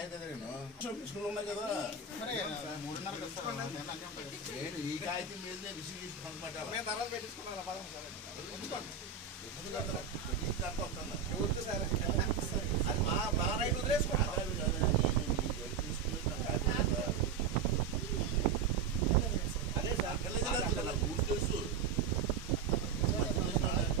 తీసుకుని ఉన్నాయి కదా మరి మూడున్నర వస్తారు నేను నేను ఈ కాగితం మీదనే రిసీవ్ చేసి తర్వాత పెట్టించుకున్నాను సార్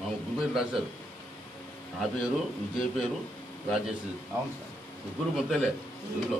ముగ్గురు పేరు రాశారు నా పేరు విజయ్ పేరు రాజేష్ అవును సార్ ముగ్గురు ముద్దలే ఇంట్లో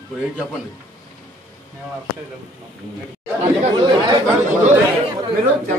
ఇప్పుడు ఏం చెప్పండి?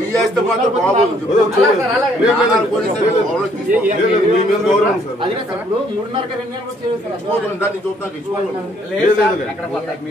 చేస్తే మాత్రం బాగోదు.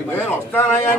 నేను వస్తానయ్యా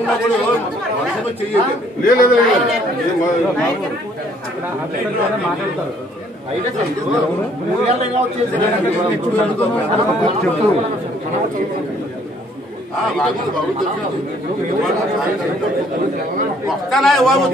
బాబు.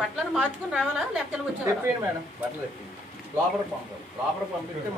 బట్టలను మార్చుకుని రావాలా? లేకపోతే చెప్పండి మేడం. లోపల పంపాలి లోపల పంపిస్తే?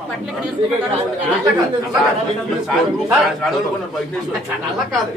అలా కాదు.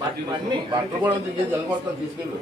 బట్టలు కూడా జలగొస్తాను తీసుకెళ్ళు.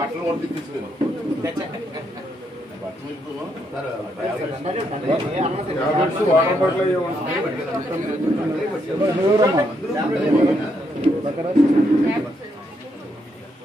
బట్టలు కూడా తీసుకెళ్ళు.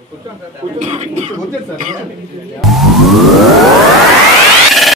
కూర్చోండి సార్.